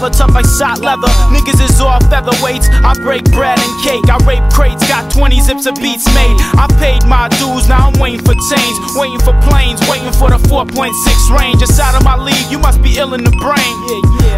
forever, tough like shot leather. Niggas is all featherweights. I break bread and cake. I rape crates, got 20 zips of beats made. I paid my dues, now I'm waiting for change. Waiting for planes, waiting for the 4.6 range. It's out of my league, you must be ill in the brain.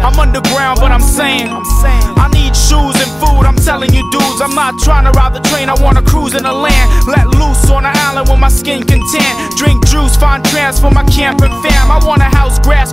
I'm underground, but I'm saying, I need shoes and food. I'm telling you, dudes, I'm not trying to ride the train. I wanna cruise in the land, let loose on the island where my skin can tan. Drink juice, find trance for my camp and fam. I want a house, grass, garage,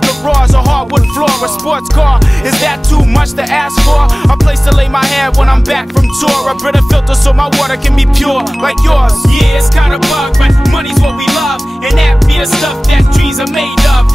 a hardwood floor, a sports car. Is that too much to ask for? A place to lay my head when I'm back from tour. A Brita filter so my water can be pure like yours. Yeah, it's kinda bug, but money's what we love, and that be the stuff that dreams are made of.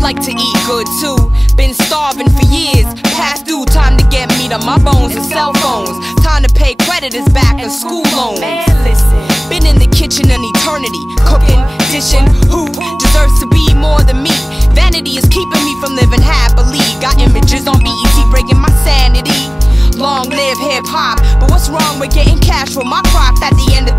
Like to eat good too. Been starving for years. Past due, time to get meat on my bones and cell phones. Time to pay creditors back and school loans. Man, listen. Been in the kitchen an eternity, cooking, dishing. Who deserves to be more than me? Vanity is keeping me from living happily. Got images on BET breaking my sanity. Long live hip hop, but what's wrong with getting cash for my crops? At the end of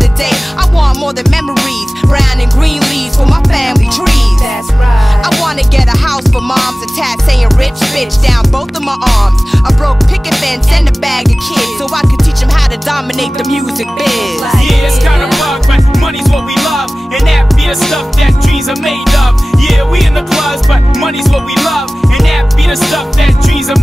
the day, I want more than memories. Brown and green leaves for my family trees. That's right. I wanna get a house for moms attached saying rich bitch down both of my arms. A broke picket fence and a bag of kids so I could teach them how to dominate the music biz. Yeah, it's kinda bug, but money's what we love, and that be the stuff that dreams are made of. Yeah, we in the clubs, but money's what we love, and that be the stuff that dreams are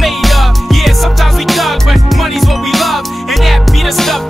made of. Yeah, sometimes we thug, but money's what we love, and that be the stuff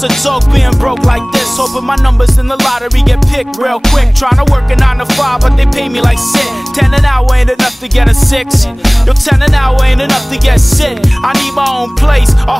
it's a joke being broke like this. Hoping my numbers in the lottery get picked real quick. Trying to work a 9 to 5, but they pay me like shit. 10 an hour ain't enough to get a 6. Yo, 10 an hour ain't enough to get shit. I need my own place, a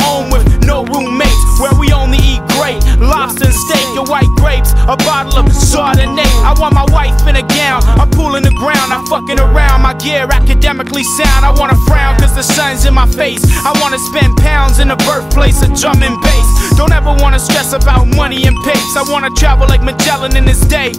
a bottle of Chardonnay. I want my wife in a gown. I'm pulling the ground, I'm fucking around. My gear academically sound. I wanna frown cause the sun's in my face. I wanna spend pounds in the birthplace of drum and bass. Don't ever wanna stress about money and pace. I wanna travel like Magellan in this day.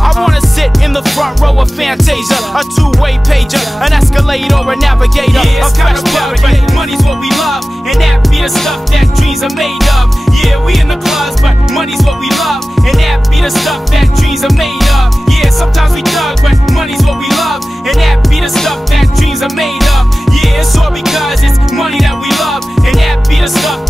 I wanna sit in the front row of Fantasia, a two-way pager, an Escalade or a Navigator, Yeah, a it's kinda bug, parrot. but money's what we love, and that be the stuff that dreams are made of. Yeah, we in the clubs, but money's what we love, and that be the stuff that dreams are made of. Yeah, sometimes we thug, but money's what we love, and that be the stuff that dreams are made of. Yeah, it's all because it's money that we love, and that be the stuff